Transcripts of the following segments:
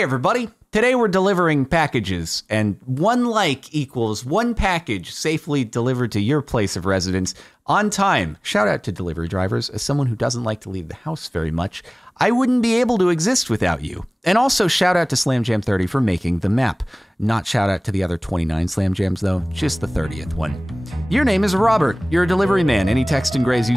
Everybody. Today we're delivering packages, and one like equals one package safely delivered to your place of residence on time. Shout out to delivery drivers. As someone who doesn't like to leave the house very much, I wouldn't be able to exist without you. And also, shout out to Slam Jam 30 for making the map. Not shout out to the other 29 Slam Jams, though, just the 30th one. Your name is Robert. You're a delivery man. Any text in grays you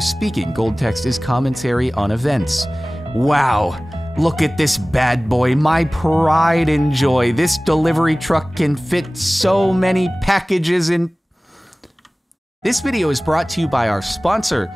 speaking. Gold text is commentary on events. Wow. Look at this bad boy, my pride and joy. This delivery truck can fit so many packages in. This video is brought to you by our sponsor,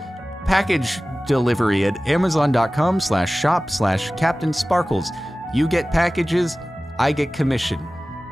Package Delivery at amazon.com slash shop slash Captain Sparklez. You get packages, I get commission.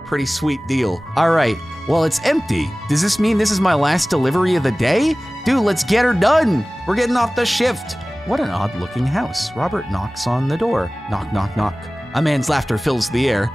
Pretty sweet deal. All right, well, it's empty. Does this mean this is my last delivery of the day? Dude, let's get her done. We're getting off the shift. What an odd looking house. Robert knocks on the door. Knock, knock, knock. A man's laughter fills the air.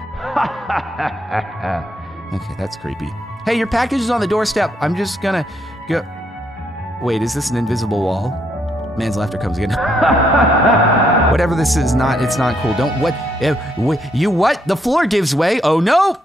okay, that's creepy. Hey, your package is on the doorstep. I'm just gonna go. Wait, is this an invisible wall? Man's laughter comes again. Whatever this is, not it's not cool. Don't what? eh, You what? The floor gives way. Oh no!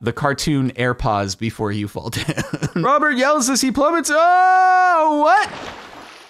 The cartoon air pause before you fall down. Robert yells as he plummets. Oh, what?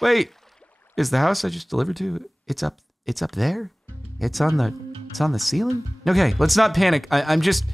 Wait, is the house I just delivered to? It's up. It's up there. It's on the. It's on the ceiling. Okay, let's not panic. I, I'm just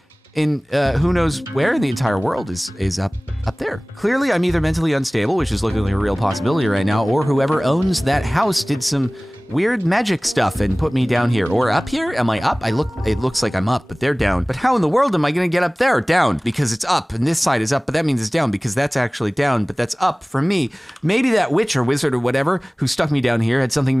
in. Uh, who knows where in the entire world is is up up there. Clearly, I'm either mentally unstable, which is looking like a real possibility right now, or whoever owns that house did some weird magic stuff and put me down here or up here. Am I up? I look. It looks like I'm up, but they're down. But how in the world am I gonna get up there? Down because it's up, and this side is up, but that means it's down because that's actually down, but that's up for me. Maybe that witch or wizard or whatever who stuck me down here had something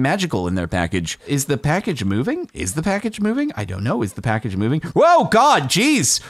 magical in their package. Is the package moving? Is the package moving? I don't know. Is the package moving? Whoa, God, jeez!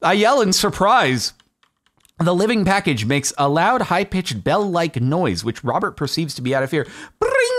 I yell in surprise. The living package makes a loud, high pitched bell like noise, which Robert perceives to be out of fear. Bring.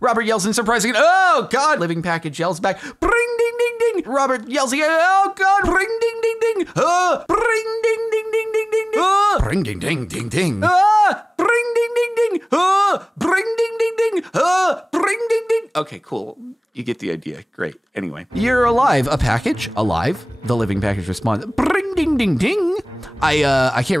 Robert yells in surprise again. Oh, God. Living package yells back. Bring, ding, ding, ding. Robert yells again. Oh, God. Bring, ding, ding, ding. Ah, bring, ding, ding, ding, ding, ding, ding. Ah, bring, ding, ding, ding, ding. Ah, bring, ding, ding, ding. Ah, bring, ding, ding, ding. Ah, bring, ding, ding. Okay, cool. You get the idea. Great. Anyway, you're alive. A package. Alive. The living package responds. Bring, ding, ding, ding. I uh, I can't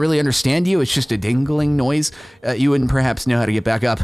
really understand you. It's just a dingling noise. Uh, you wouldn't perhaps know how to get back up.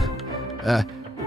Uh,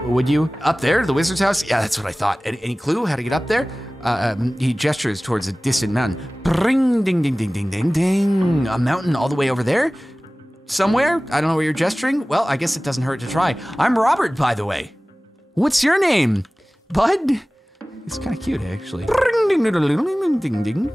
would you? Up there, the wizard's house? Yeah, that's what I thought. Any, any clue how to get up there? Uh, um, he gestures towards a distant mountain. Bring, ding, ding, ding, ding, ding, ding. A mountain all the way over there? Somewhere? I don't know where you're gesturing. Well, I guess it doesn't hurt to try. I'm Robert, by the way. What's your name? Bud? It's kind of cute, actually. Ding, ding, ding, ding.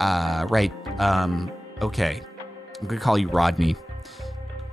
Uh, right. Um, okay. I'm gonna call you Rodney.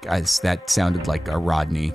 Guys, that sounded like a Rodney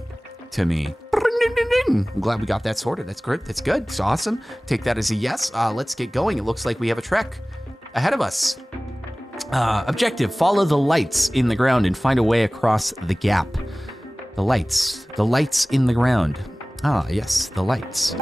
to me. I'm glad we got that sorted. That's good. That's good. It's awesome. Take that as a yes. Uh, let's get going. It looks like we have a trek ahead of us. Uh, objective follow the lights in the ground and find a way across the gap. The lights. The lights in the ground. Ah, yes, the lights.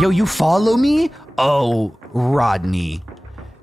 Yo, you follow me? Oh, Rodney.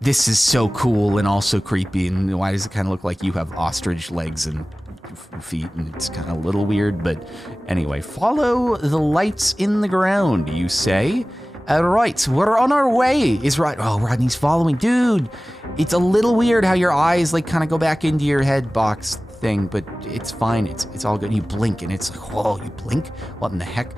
This is so cool and also creepy. And why does it kind of look like you have ostrich legs and feet? And it's kind of a little weird, but anyway, follow the lights in the ground, you say? All right, we're on our way. Is right. Oh, Rodney's following, dude. It's a little weird how your eyes like kind of go back into your head box thing, but it's fine. It's it's all good. You blink and it's like, whoa, you blink? What in the heck?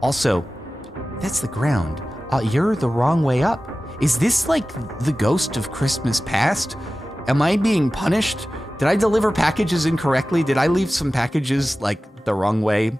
Also, that's the ground. Uh, you're the wrong way up. Is this like the ghost of Christmas past? Am I being punished? Did I deliver packages incorrectly? Did I leave some packages like the wrong way?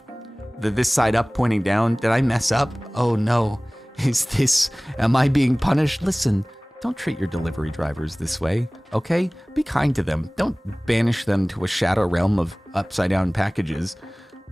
The this side up pointing down? Did I mess up? Oh no. Is this, am I being punished? Listen, don't treat your delivery drivers this way, okay? Be kind to them. Don't banish them to a shadow realm of upside down packages.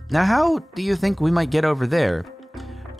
Now, how do you think we might get over there?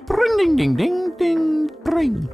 Bring, ding, ding, ding, ding, bring.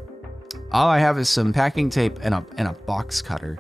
All I have is some packing tape and a and a box cutter.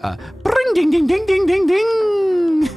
Uh, ding, ding, ding, ding, ding, ding.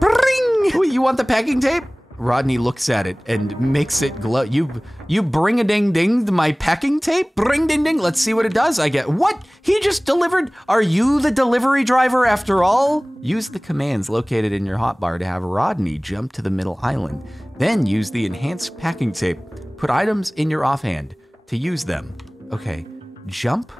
Bring. Wait, you want the packing tape? Rodney looks at it and makes it glow. You you bring a ding ding my packing tape? Bring ding ding. Let's see what it does. I get what? He just delivered. Are you the delivery driver after all? Use the commands located in your hotbar to have Rodney jump to the middle island. Then use the enhanced packing tape. Put items in your offhand to use them. Okay. Jump,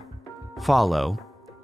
follow,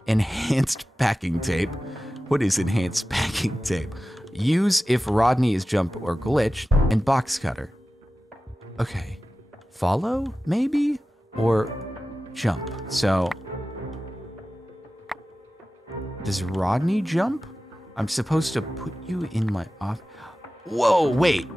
enhanced packing tape. What is enhanced packing tape? Use if Rodney is jump or glitched, and box cutter. Okay. Follow, maybe? Or jump. So, does Rodney jump? I'm supposed to put you in my off. Whoa, wait.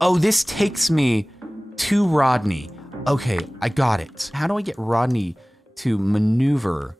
Oh, this takes me to Rodney. Okay, I got it. How do I get Rodney to maneuver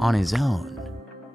on his own?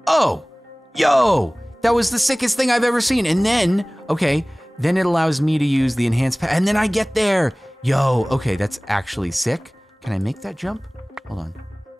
Oh, yo, that was the sickest thing I've ever seen. And then, okay, then it allows me to use the enhanced pa- and then I get there. Yo, okay, that's actually sick. Can I make that jump? Hold on.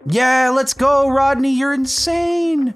Yeah, let's go, Rodney. You're insane.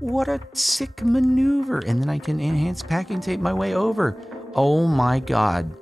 What a sick maneuver. And then I can enhance packing tape my way over. Oh my God.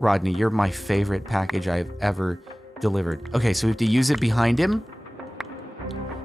Rodney, you're my favorite package I've ever delivered. Okay, so we have to use it behind him.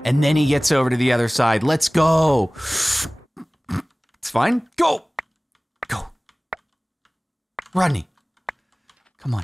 And then he gets over to the other side. Let's go. It's fine. Go. Go. Rodney. Come on.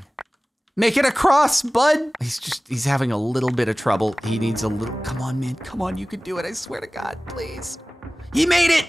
Make it across, bud. He's just, he's having a little bit of trouble. He needs a little, come on, man. Come on, you can do it. I swear to God, please. He made it.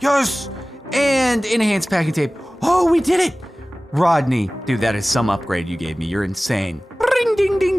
Yes. And enhanced packing tape. Oh, we did it. Rodney, dude, that is some upgrade you gave me. You're insane. Ring, ding, ding.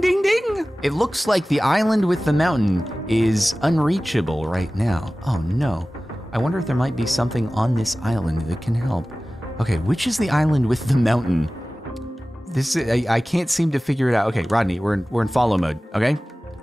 It looks like the island with the mountain is unreachable right now. Oh no. I wonder if there might be something on this island that can help. Okay, which is the island with the mountain? This I, I can't seem to figure it out. Okay, Rodney, we're in, we're in follow mode. Okay,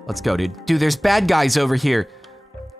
let's go, dude. Dude, there's bad guys over here.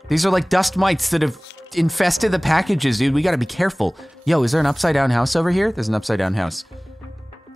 These are like dust mites that have infested the packages, dude. We gotta be careful. Yo, is there an upside down house over here? There's an upside down house.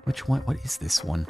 Which one? What is this one?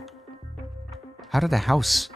How did the house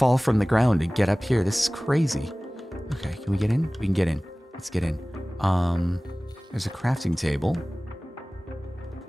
fall from the ground and get up here? This is crazy. Okay, can we get in? We can get in. Let's get in. Um, there's a crafting table.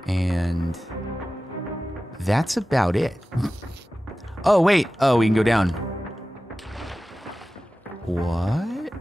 And that's about it. oh, wait. Oh, we can go down. What?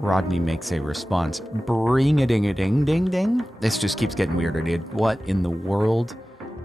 Rodney makes a response. Bring a ding a ding ding ding. This just keeps getting weirder, dude. What in the world?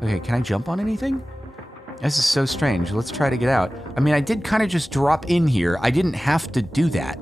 Okay, can I jump on anything? This is so strange. Let's try to get out. I mean, I did kind of just drop in here. I didn't have to do that.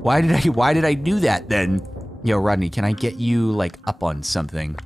why did I why did I do that then? Yo, Rodney, can I get you like up on something?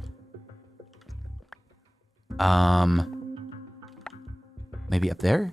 Um maybe up there?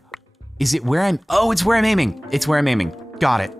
Is it where I'm Oh, it's where I'm aiming. It's where I'm aiming. Got it.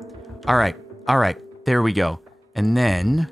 All right. All right. There we go. And then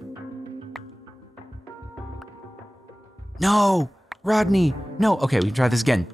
No, Rodney. No. Okay, we can try this again.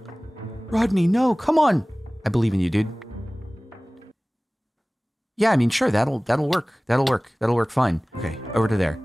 Rodney, no. Come on. I believe in you, dude. Yeah, I mean, sure, that'll that'll work. That'll work. That'll work fine. Okay, over to there.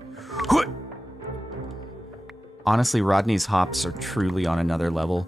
Honestly, Rodney's hops are truly on another level.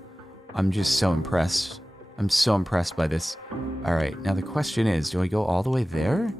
I'm just so impressed. I'm so impressed by this. All right, now the question is, do I go all the way there?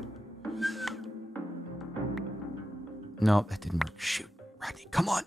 No, that didn't work. Shoot, Rodney, come on.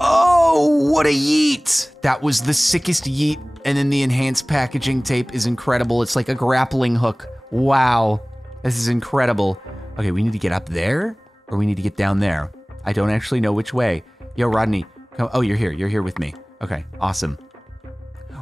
Oh, what a yeet! That was the sickest yeet. And then the enhanced packaging tape is incredible. It's like a grappling hook. Wow. This is incredible. Okay, we need to get up there or we need to get down there. I don't actually know which way. Yo, Rodney. Come, oh, you're here. You're here with me. Okay, awesome.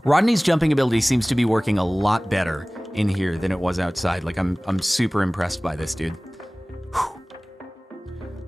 Rodney's jumping ability seems to be working a lot better in here than it was outside. Like I'm I'm super impressed by this, dude. Whew.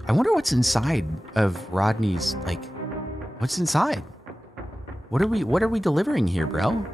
I wonder what's inside of Rodney's like what's inside? What are we what are we delivering here, bro?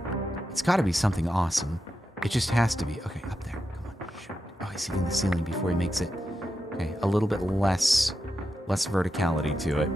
It's got to be something awesome. It just has to be. Okay, up there. Come on. Shoot. Oh, he's hitting the ceiling before he makes it. Okay, a little bit less less verticality to it.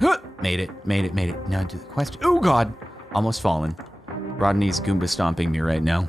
Huh! Made it, made it, made it. Now to the question. Oh god! Almost fallen. Rodney's Goomba stomping me right now.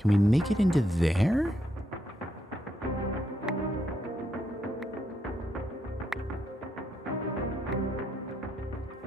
Can we make it into there?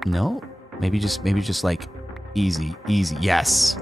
No? Maybe just maybe just like easy, easy. Yes.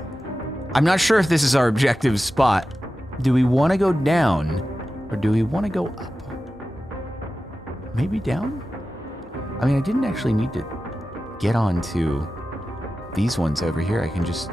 I'm not sure if this is our objective spot. Do we want to go down or do we want to go up? Maybe down? I mean, I didn't actually need to get onto these ones over here. I can just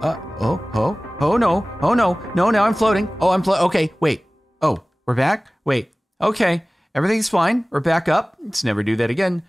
uh oh oh oh no oh no no now I'm floating. Oh I'm float. Okay wait. Oh we're back. Wait. Okay everything's fine. We're back up. Let's never do that again.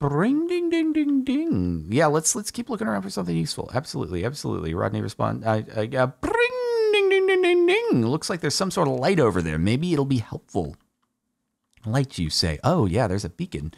Ring ding ding ding ding. Yeah, let's let's keep looking around for something useful. Absolutely, absolutely. Rodney respond. I, I uh, ding ding ding ding ding. Looks like there's some sort of light over there. Maybe it'll be helpful. Light, you say? Oh yeah, there's a beacon.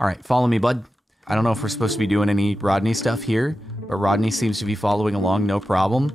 All right, follow me, bud. I don't know if we're supposed to be doing any Rodney stuff here, but Rodney seems to be following along, no problem.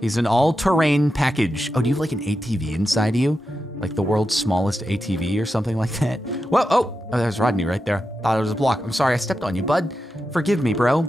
He's an all-terrain package. Oh, do you have like an ATV inside you? Like the world's smallest ATV or something like that? Whoa, oh, oh, there's Rodney right there. Thought it was a block. I'm sorry, I stepped on you, bud. Forgive me, bro.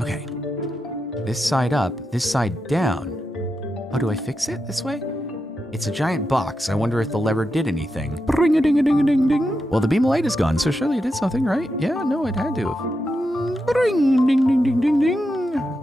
Okay. This side up, this side down. Oh, do I fix it this way? It's a giant box. I wonder if the lever did anything. Ring a ding a ding a ding ding. Well, the beam of light is gone, so surely it did something, right? Yeah, no, it had to have. Ring ding ding ding ding ding.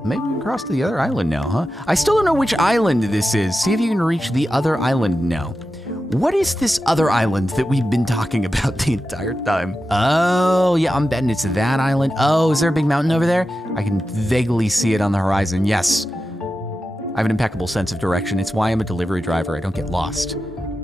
Maybe we can cross to the other island now, huh? I still don't know which island this is. See if you can reach the other island now. What is this other island that we've been talking about the entire time? Oh, yeah, I'm betting it's that island. Oh, is there a big mountain over there? I can vaguely see it on the horizon. Yes. I have an impeccable sense of direction. It's why I'm a delivery driver. I don't get lost.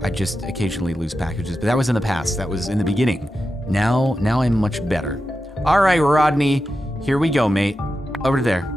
I just occasionally lose packages, but that was in the past. That was in the beginning. Now, now I'm much better. All right, Rodney, here we go, mate. Over there.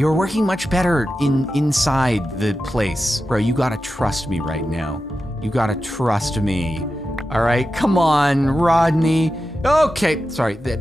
You're working much better in inside the place. Bro, you gotta trust me right now. You gotta trust me. All right, come on, Rodney. Okay, sorry. That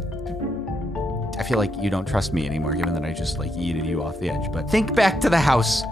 I feel like you don't trust me anymore, given that I just like yeeted you off the edge. But think back to the house.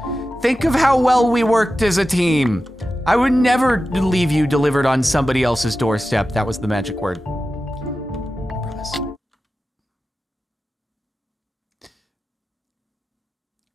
Think of how well we worked as a team. I would never leave you delivered on somebody else's doorstep. That was the magic word.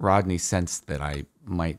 Rodney sensed that I might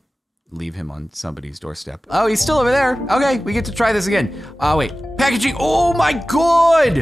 leave him on somebody's doorstep. Oh, he's still over there. Okay, we get to try this again. Oh, wait. Packaging. Oh my god!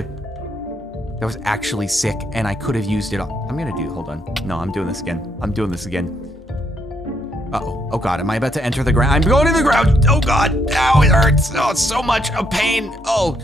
That was actually sick, and I could have used it. All. I'm gonna do, hold on. No, I'm doing this again. I'm doing this again. Uh-oh. Oh god, am I about to enter the ground? I'm going to the ground! Oh god! Ow, it hurts! Oh, it's so much of pain! Oh!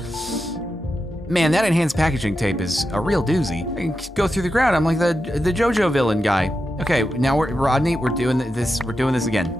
Man, that enhanced packaging tape is a real doozy. I can go through the ground. I'm like the the JoJo villain guy. Okay, now we're Rodney. We're doing this. We're doing this again.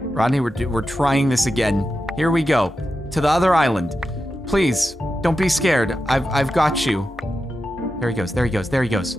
Rodney, we're we're trying this again. Here we go to the other island. Please don't be scared. I've I've got you. There he goes. There he goes. There he goes.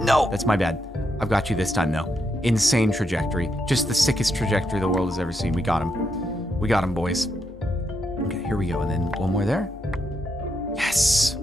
No, that's my bad. I've got you this time though. Insane trajectory. Just the sickest trajectory the world has ever seen. We got him. We got him, boys. Okay, here we go. And then one more there. Yes.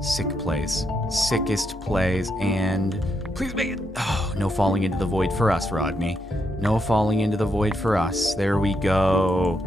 Sick plays. Sickest plays and Please make it. Oh, no falling into the void for us, Rodney. No falling into the void for us. There we go.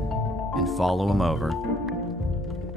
And follow him over.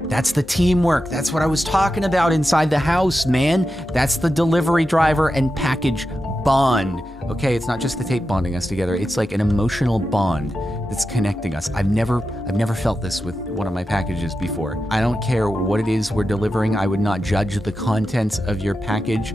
That's the teamwork. That's what I was talking about inside the house, man. That's the delivery driver and package bond. Okay, it's not just the tape bonding us together. It's like an emotional bond that's connecting us. I've never I've never felt this with one of my packages before. I don't care what it is we're delivering. I would not judge the contents of your package.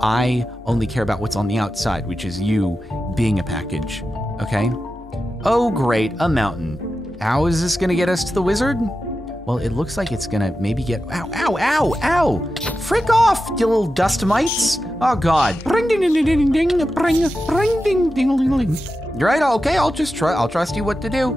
I only care about what's on the outside, which is you being a package. Okay? Oh, great, a mountain. How is this gonna get us to the wizard? Well, it looks like it's gonna maybe get. Ow, ow, ow, ow! Frick off, you little dust mites! Oh, God. Ring ding ding ding ding ding, ring, ding ding ding ding. Right, okay, I'll just try, I'll trust you what to do.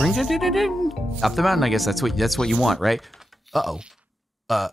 Ring ding ding ding ding. Up the mountain, I guess that's what, that's what you want, right? Uh oh. Uh.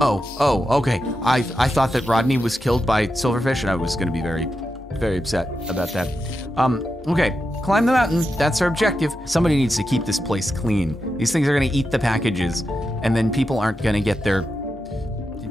Oh, oh, okay. I I thought that Rodney was killed by silverfish, and I was gonna be very, very upset about that. Um, okay, climb the mountain. That's our objective. Somebody needs to keep this place clean. These things are gonna eat the packages, and then people aren't gonna get their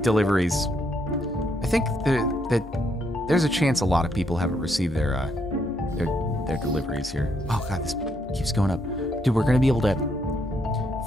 deliveries. I think that that there's a chance a lot of people haven't received their uh, their their deliveries here. Oh god, this keeps going up. Dude, we're gonna be able to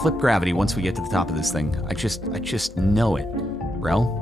flip gravity once we get to the top of this thing. I just, I just know it, bro.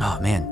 Oh man,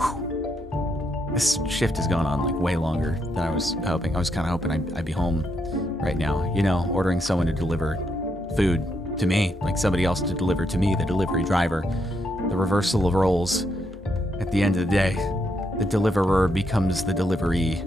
Whew. this shift has gone on like way longer than I was hoping. I was kind of hoping I'd, I'd be home right now. You know, ordering someone to deliver food to me, like somebody else to deliver to me, the delivery driver. The reversal of roles. At the end of the day, the deliverer becomes the delivery.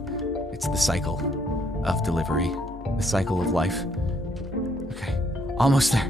It's the cycle of delivery, the cycle of life. Almost there.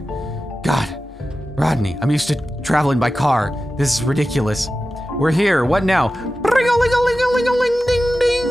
God. Rodney, I'm used to traveling by car. This is ridiculous. We're here. What now? Ding ding.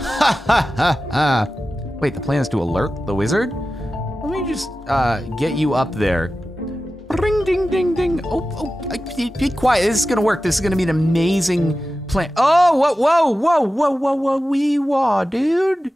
Ha ha ha ha. Wait, the plan is to alert the wizard? Let me just uh, get you up there. oh, oh, be, be quiet. This is gonna work. This is gonna be an amazing plan. Oh, whoa, whoa, whoa, whoa, whoa, whoa, wee wah, dude.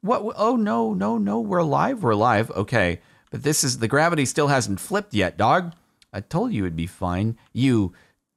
What? Oh no, no, no. We're alive. We're alive. Okay, this is the gravity still hasn't flipped yet, dog. I told you it'd be fine. You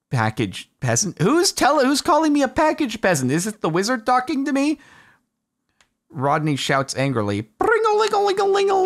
package peasant. Who's tell? Who's calling me a package peasant? Is it the wizard talking to me? Rodney shouts angrily,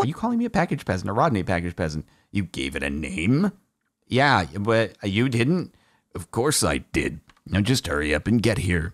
Are you calling me a package peasant, a Rodney package peasant? You gave it a name? Yeah, but you didn't? Of course I did. Now just hurry up and get here.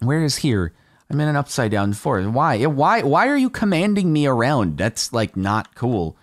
Where is here? I'm in an upside down forest. Why? Why? Why are you commanding me around? That's like not cool.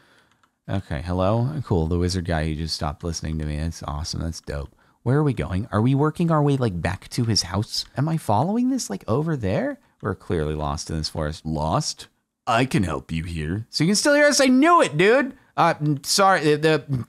Okay, hello? Cool. The wizard guy who just stopped listening to me. That's awesome. That's dope. Where are we going? Are we working our way like back to his house? Am I following this like over there? We're clearly lost in this forest. Lost? I can help you here. So you can still hear us? I knew it, dude. Uh, sorry, the, the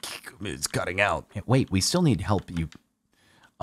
it's cutting out. Wait, we still need help. You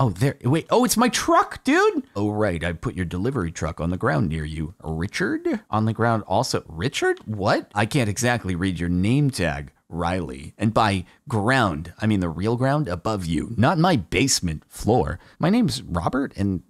Oh, there. Wait. Oh, it's my truck, dude. Oh, right. I put your delivery truck on the ground near you. Richard? On the ground also. Richard? What? I can't exactly read your name tag. Riley. And by ground, I mean the real ground above you, not my basement floor. My name's Robert, and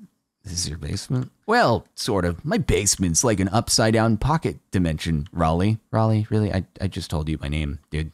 this is your basement? Well, sort of. My basement's like an upside down pocket dimension, Raleigh. Raleigh, really? I, I just told you my name, dude.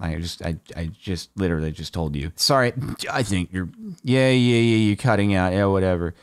I just, I, I just literally just told you. Sorry, I think you're, yeah, yeah, yeah, you're cutting out. Yeah, whatever.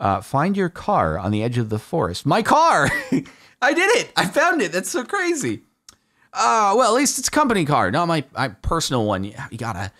Uh, find your car on the edge of the forest. My car! I did it! I found it. That's so crazy. Uh, well, at least it's a company car, not my, my personal one. You, you gotta,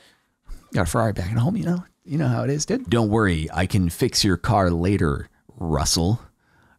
got a Ferrari back at home, you know? You know how it is, dude. Don't worry, I can fix your car later, Russell.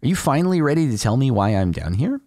Are you finally ready to tell me why I'm down here?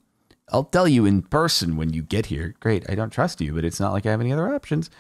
I'll tell you in person when you get here. Great, I don't trust you, but it's not like I have any other options.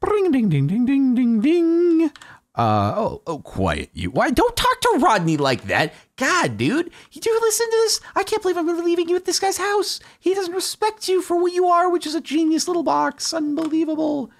Bring ding ding ding ding ding ding. Uh oh oh quiet you. Why don't talk to Rodney like that? God, dude, you do listen to this? I can't believe I'm leaving you at this guy's house. He doesn't respect you for what you are, which is a genius little box. Unbelievable.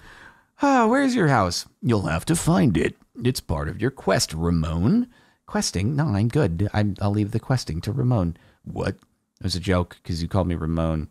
Ah, where's your house? You'll have to find it. It's part of your quest, Ramon. Questing? No, I'm good. I'm, I'll leave the questing to Ramon. What? It was a joke because you called me Ramon.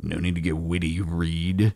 No need to get witty, Reed.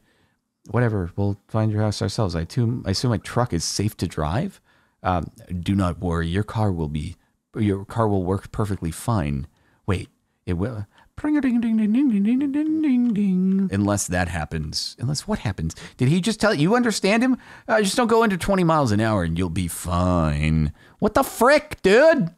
Whatever. We'll find your house ourselves. I assume, I assume my truck is safe to drive. Um, do not worry. Your car will be. Your car will work perfectly fine. Wait, it will. Ding ding ding ding ding ding ding ding. Unless that happens. Unless what happens? Did he just tell you? You understand him? Uh, just don't go under 20 miles an hour and you'll be fine. What the frick, dude?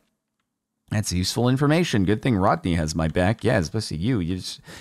That's useful information. Good thing Rodney has my back. Yeah, especially you. You're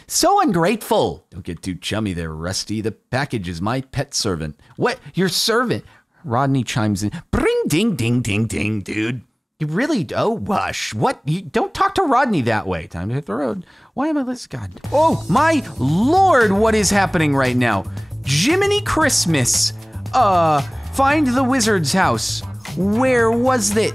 so ungrateful. Don't get too chummy there, Rusty. The package is my pet servant. What? Your servant? Rodney chimes in. Bring ding ding ding ding, dude. You really oh hush. What? You don't talk to Rodney that way. Time to hit the road. Why am I this God? Oh my lord, what is happening right now? Jiminy Christmas. Uh find the wizard's house. Where was that?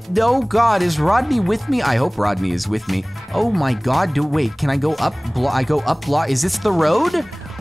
Oh God, is Rodney with me? I hope Rodney is with me. Oh my God, do wait, can I go up? I go up. Is this the road?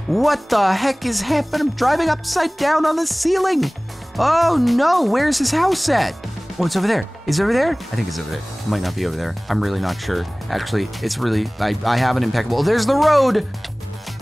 What the heck is happening? I'm driving upside down on the ceiling. Oh no, where's his house at? Oh, it's over there. Is it over there? I think it's over there. It might not be over there. I'm really not sure. Actually, it's really, I, I have an impeccable. Oh, there's the road.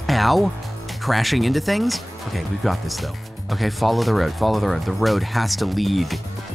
Ow. Crashing into things? Okay, we've got this though. Okay, follow the road. Follow the road. The road has to lead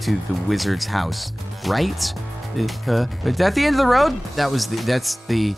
to the wizard's house, right? Uh, is that the end of the road? That was the. That's the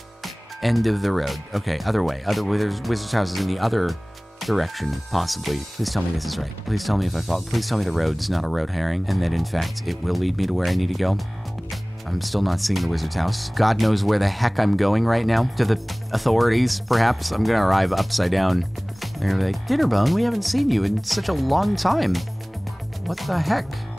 end of the road. Okay, other way. Other wizard's, wizard's house is in the other direction, possibly. Please tell me this is right. Please tell me if I fall. Please tell me the road's not a road herring, and that in fact it will lead me to where I need to go. I'm still not seeing the wizard's house. God knows where the heck I'm going right now. To the authorities, perhaps. I'm gonna arrive upside down. They're gonna be like, Dinnerbone, we haven't seen you in such a long time. What the heck?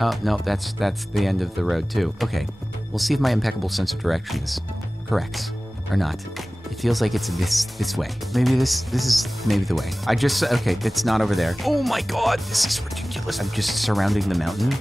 Oh, no, that's that's the end of the road too. Okay, we'll see if my impeccable sense of direction is correct or not. It feels like it's this this way. Maybe this this is maybe the way. I just okay, it's not over there. Oh my god, this is ridiculous. I'm just surrounding the mountain.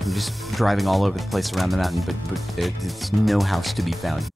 I'm just driving all over the place around the mountain, but but there, there's no house to be found.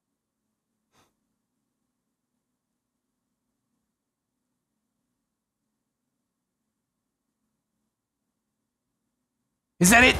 Is that it?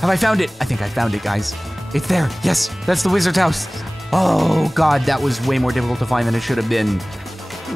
Have I found it? I think I found it, guys. It's there. Yes, that's the wizard's house. Oh god, that was way more difficult to find than it should have been.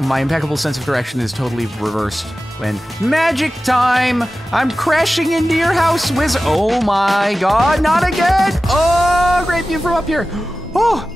my impeccable sense of direction is totally reversed when magic time! I'm crashing into your house, wizard. Oh my god, not again! Oh, great view from up here. Oh!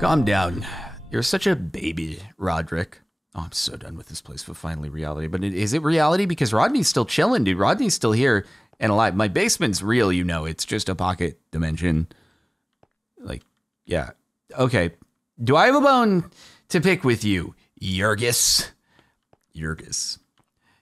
Calm down. You're such a baby, Roderick. Oh, I'm so done with this place for finally reality. But is it reality? Because Rodney's still chilling, dude. Rodney's still here and alive. My basement's real, you know. It's just a pocket dimension. Like, yeah. Okay. Do I have a bone to pick with you, Jurgis? Jurgis.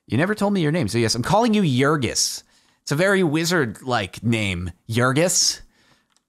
You never told me your name, so yes, I'm calling you Jurgis. It's a very wizard-like name, Jurgis.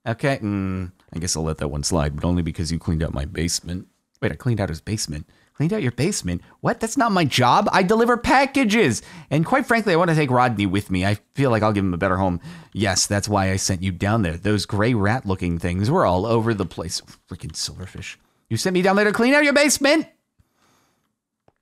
Okay, mm, I guess I'll let that one slide, but only because you cleaned out my basement. Wait, I cleaned out his basement. Cleaned out your basement? What? That's not my job. I deliver packages. And quite frankly, I want to take Rodney with me. I feel like I'll give him a better home. Yes, that's why I sent you down there. Those gray rat looking things were all over the place. Freaking silverfish. You sent me down there to clean out your basement?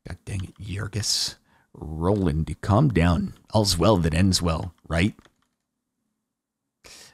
God dang it, Jurgis. Roland, calm down. All's well that ends well, right?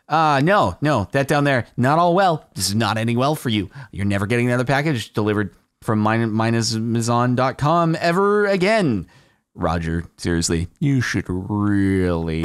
Uh, no, no, that down there, not all well. This is not ending well for you. You're never getting another package delivered from minusmazon.com ever again. Roger, seriously, you should really.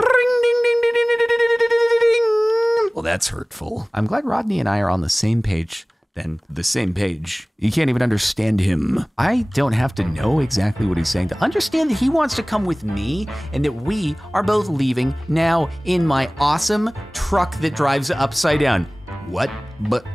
Well, that's hurtful. I'm glad Rodney and I are on the same page then the same page. You can't even understand him. I don't have to know exactly what he's saying to understand that he wants to come with me and that we are both leaving now in my awesome truck that drives upside down. What? But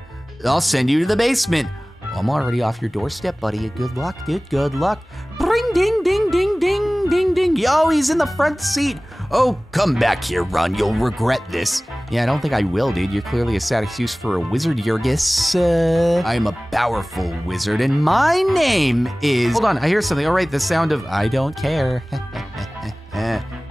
I'll send you to the basement. I'm already off your doorstep, buddy. Good luck, dude. Good luck. Bring ding ding ding ding ding ding. Yo, he's in the front seat. Oh, come back here, Ron. You'll regret this. Yeah, I don't think I will, dude. You're clearly a sad excuse for a wizard, Jurgis. Uh, I'm a powerful wizard, and my name is. Hold on, I hear something. All right, the sound of I don't care.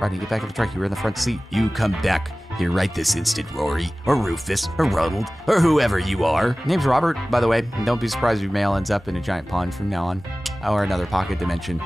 Rodney, get back in the truck. You were in the front seat. You come back here right this instant, Rory, or Rufus, or Ronald, or whoever you are. Name's Robert, by the way. Don't be surprised if your mail ends up in a giant pond from now on, or another pocket dimension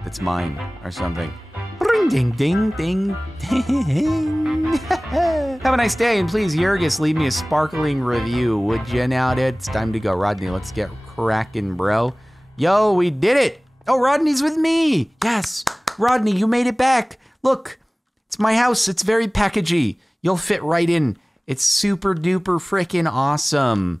that's mine, or something. Ring ding ding ding ding. Have a nice day, and please, Jurgis, leave me a sparkling review, would you now? It's time to go. Rodney, let's get cracking, bro. Yo, we did it! Oh, Rodney's with me! Yes! Rodney, you made it back! Look, it's my house. It's very packagey. You'll fit right in. It's super duper freaking awesome.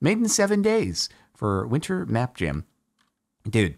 Made in seven days for Winter Map Jam. Dude,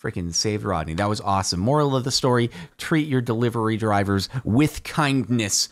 freaking saved Rodney. That was awesome. Moral of the story treat your delivery drivers with kindness.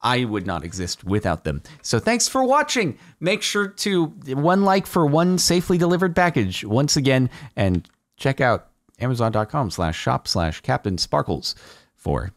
I would not exist without them. So thanks for watching. Make sure to one like for one safely delivered package once again, and check out amazon.com slash shop slash captain sparklez for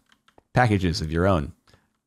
packages of your own.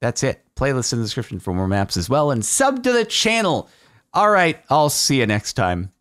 That's it. Playlist in the description for more maps as well, and sub to the channel. All right, I'll see you next time.